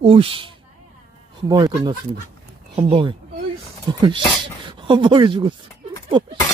오씨. 한 방에 끝났습니다. 한 방에. 오이씨 한 방에 죽었어. 오이씨.